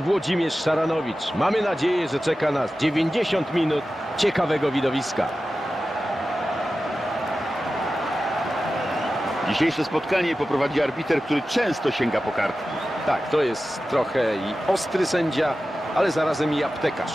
Włodzimierz Szaranowicz. Mamy nadzieję, że czeka nas 90 minut ciekawego widowiska. Dzisiejsze spotkanie poprowadzi arbiter, który często sięga po kartki. Tak, to jest trochę i ostry sędzia, ale zarazem i aptekarz.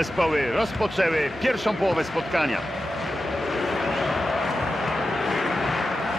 Zespoły rozpoczęły pierwszą połowę spotkania.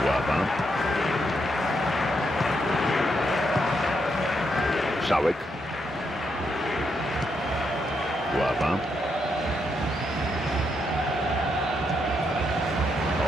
Ława. Szałek. Ława.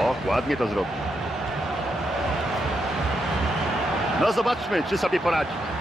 O, ładnie to zrobił. No zobaczmy, czy sobie poradzi.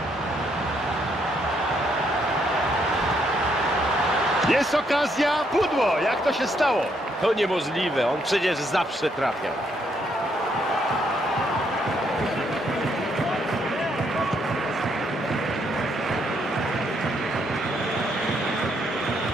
Jest okazja, pudło, jak to się stało? To niemożliwe, on przecież zawsze trafiał.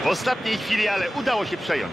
W ostatniej chwili, ale udało się przejąć.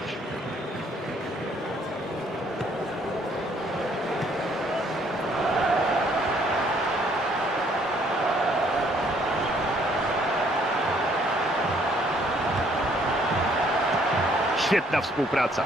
Świetna współpraca.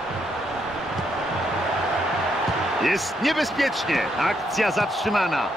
Jest niebezpiecznie. Akcja zatrzymana.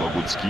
Bogucki.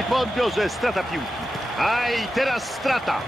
I po odbiorze strata piłki. A i teraz strata.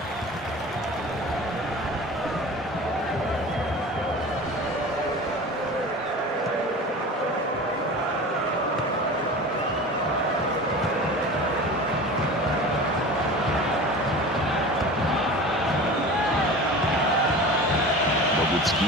Bogucki.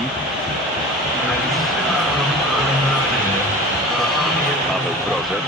Paweł Prożek.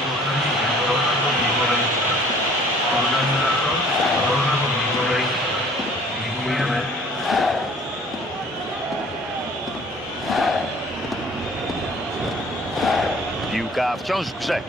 Piłka wciąż w grze.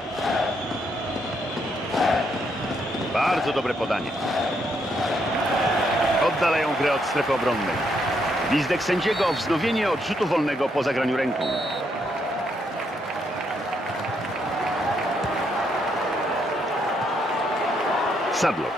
Bardzo dobre podanie. Oddalają grę od strefy obronnej. Gwizdek sędziego wznowienie odrzutu wolnego po zagraniu ręką. Sadlock.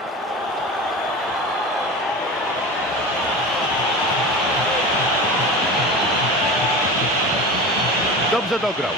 Dobrze dograł.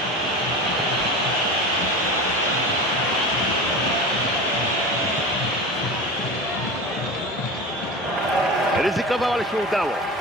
Ryzykował, ale się udało.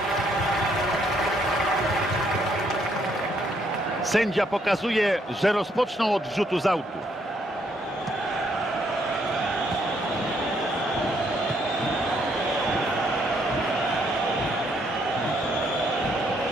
Sędzia pokazuje, że rozpoczną od rzutu z autu.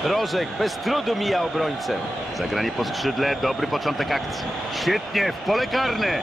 Rożek bez trudu mija obrońcę. Zagranie po skrzydle, dobry początek akcji. Świetnie, w pole karne.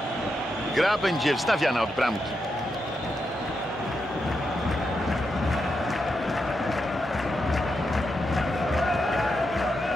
Gra będzie wstawiana od bramki.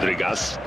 Drygas.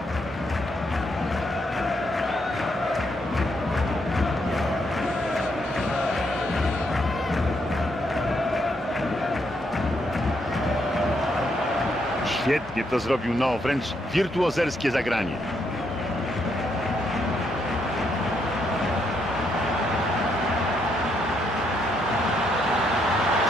Świetnie to zrobił, no wręcz wirtuozerskie zagranie.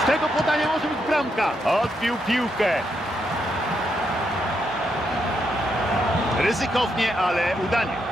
Z tego podania może być bramka. Odbił piłkę. Ryzykownie, ale udanie.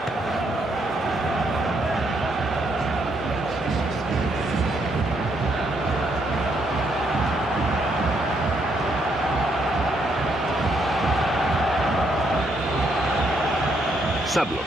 Sadlo.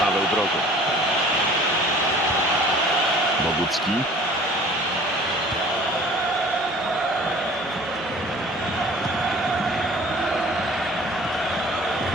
Paweł Brogo. Bogucki.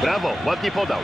Brawo, ładnie podał.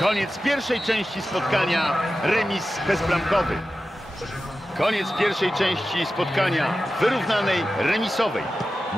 Koniec pierwszej części spotkania. Remis bezbramkowy. Koniec pierwszej części spotkania wyrównanej remisowej.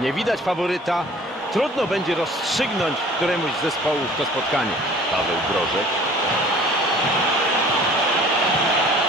Nie widać faworyta. Trudno będzie rozstrzygnąć któremuś z zespołów to spotkanie. Paweł Brożek.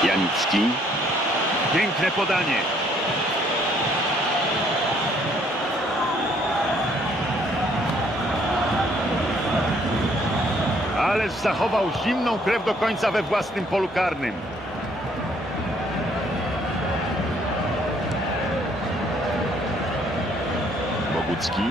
Janicki. Piękne podanie. Ależ zachował zimną krew do końca we własnym polu karnym. Bogucki.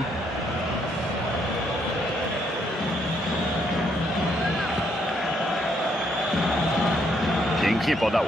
Pięknie podał.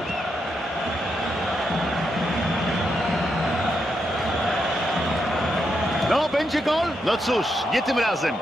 No, będzie gol? No cóż, nie tym razem.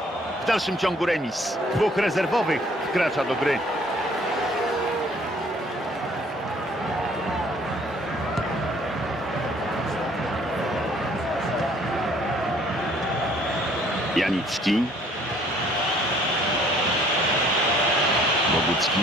W dalszym ciągu remis. Dwóch rezerwowych wkracza do gry. Janicki. Bogucki.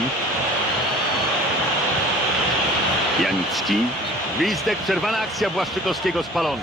Janicki. Gwizdek, przerwana akcja Błaszczykowskiego spalony.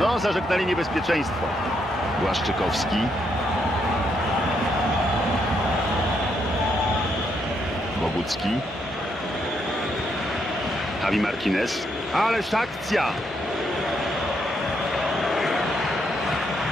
No, zażegnali niebezpieczeństwo. Błaszczykowski. Bogucki. Javi Martinez. Ależ akcja!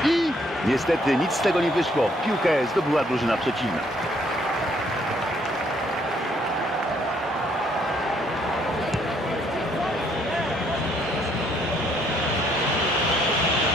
I niestety nic z tego nie wyszło. Piłkę zdobyła drużyna przeciwna.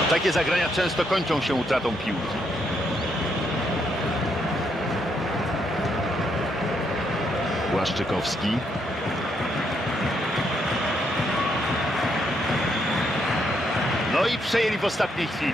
Takie zagrania często kończą się utratą piłki. Błaszczykowski. I przejęli w ostatniej chwili.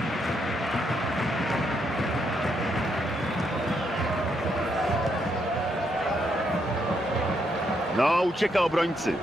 No, ucieka obrońcy.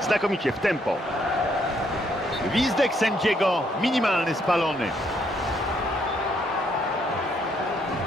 Znakomicie, w tempo. Gwizdek sędziego, minimalny, spalony.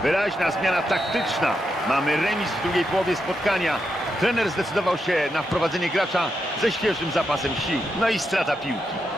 Wyraźna zmiana taktyczna. Mamy remis w drugiej połowie spotkania. Trener zdecydował się na wprowadzenie gracza ze świeżym zapasem sił. No i strata piłki.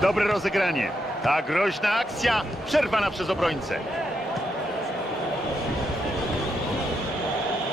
Dobre rozegranie. Ta groźna akcja przerwana przez obrońcę.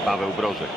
Paweł Brożek.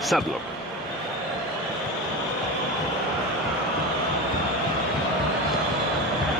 Sadlock.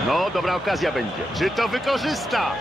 No, dobra okazja będzie. Czy to wykorzysta?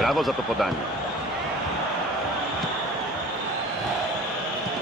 Brawo za to podanie.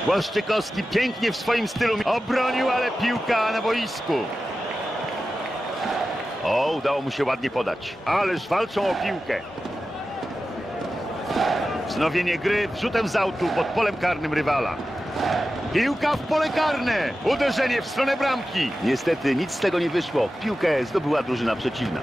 Błaszczykowski pięknie w swoim stylu obronił, ale piłka na boisku. O, udało mu się ładnie podać. Ależ walczą o piłkę. Wznowienie gry wrzutem z autu pod polem karnym rywala. Piłka w pole karne. Uderzenie w stronę bramki. Niestety nic z tego nie wyszło. Piłkę zdobyła drużyna przeciwna.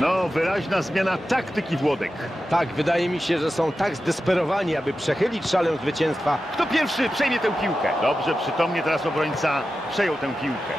No, wyraźna zmiana taktyki Włodek. Tak, wydaje mi się, że są tak zdesperowani, aby przechylić szalę zwycięstwa. Kto pierwszy przejmie tę piłkę? Dobrze, przytomnie teraz obrońca przejął tę piłkę.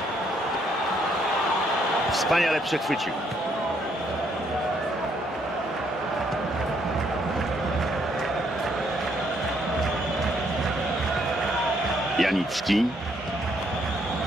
Wspaniale przechwycił. Janicki.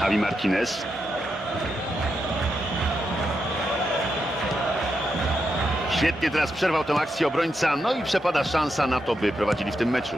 Javi Martinez. Świetnie teraz przerwał tę akcję obrońca, no i przepada szansa na to, by prowadzili w tym meczu.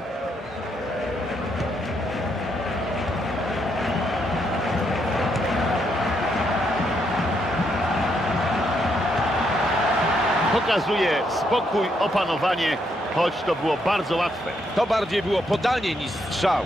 Pokazuje spokój, opanowanie, choć to było bardzo łatwe. To bardziej było podanie niż strzał.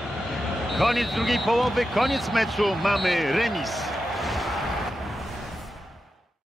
Koniec drugiej połowy, koniec meczu, mamy remis.